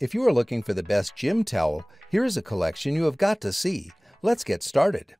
If you are looking for the best gym towel, here is a collection you have got to see. Let's get started.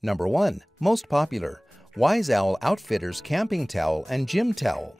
Number 1. Most popular Wise Owl Outfitters Camping Towel and Gym Towel.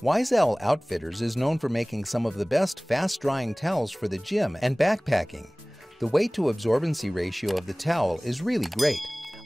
Wise Owl Outfitters is known for making some of the best fast-drying towels for the gym and backpacking. The weight to absorbency ratio of the towel is really great.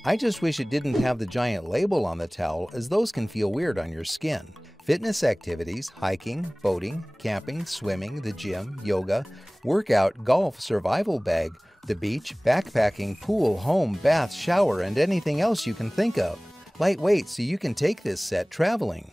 I just wish it didn't have the giant label on the towel as those can feel weird on your skin. Fitness activities, hiking, boating, camping, swimming, the gym, yoga, workout, golf, survival bag, the beach, backpacking, pool, home, bath, shower, and anything else you can think of. Lightweight so you can take this set traveling.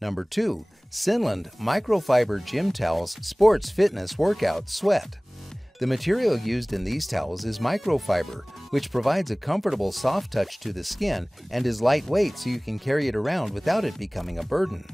Number 2. Sinland Microfiber Gym Towels Sports Fitness Workout Sweat. The material used in these towels is microfiber, which provides a comfortable soft touch to the skin and is lightweight so you can carry it around without it becoming a burden.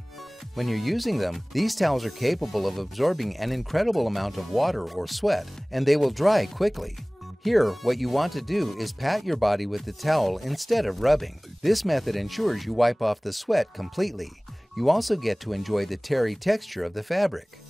When you're using them, these towels are capable of absorbing an incredible amount of water or sweat, and they will dry quickly. Here, what you want to do is pat your body with the towel instead of rubbing. This method ensures you wipe off the sweat completely. You also get to enjoy the terry texture of the fabric.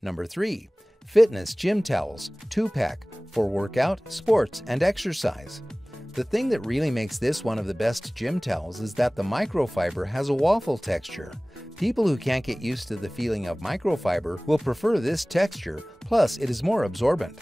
Number 3. Fitness Gym Towels 2-pack for workout, sports, and exercise. The thing that really makes this one of the best gym towels is that the microfiber has a waffle texture. People who can't get used to the feeling of microfiber will prefer this texture, plus it is more absorbent.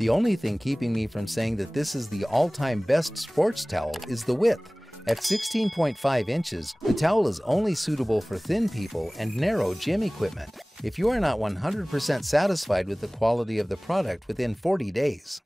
The only thing keeping me from saying that this is the all-time best sports towel is the width. At 16.5 inches, the towel is only suitable for thin people and narrow gym equipment. If you are not 100% satisfied with the quality of the product within 40 days.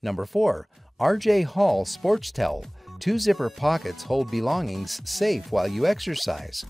Number 4. RJ Hall Sports Towel Two zipper pockets hold belongings safe while you exercise.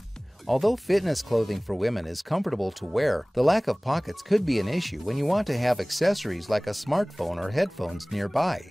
Although fitness clothing for women is comfortable to wear, the lack of pockets could be an issue when you want to have accessories like a smartphone or headphones nearby.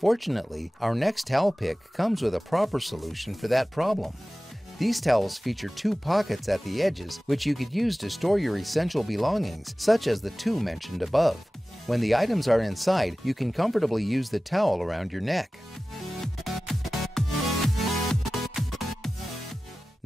Fortunately, our next towel pick comes with a proper solution for that problem. These towels feature two pockets at the edges which you could use to store your essential belongings, such as the two mentioned above. When the items are inside, you can comfortably use the towel around your neck.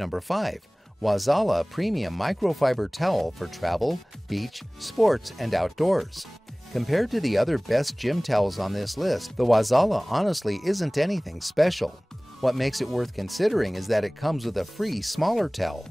Number 5. Wazzala Premium Microfiber Towel for travel, beach, sports, and outdoors. Compared to the other best gym towels on this list, the Wazzala honestly isn't anything special. What makes it worth considering is that it comes with a free smaller towel.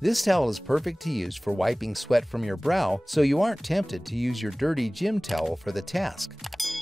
This towel is perfect to use for wiping sweat from your brow so you aren't tempted to use your dirty gym towel for the task.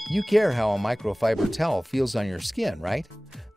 You care how a microfiber towel feels on your skin, right?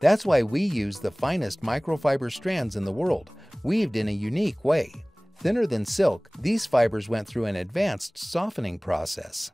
That's why we use the finest microfiber strands in the world, weaved in a unique way. Thinner than silk, these fibers went through an advanced softening process.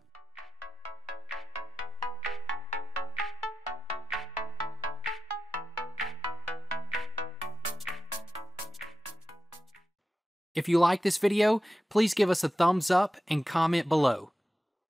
If you like this video, please give us a thumbs up and comment below.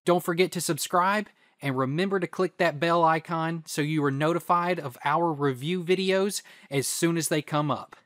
Don't forget to subscribe and remember to click that bell icon so you are notified of our review videos as soon as they come up.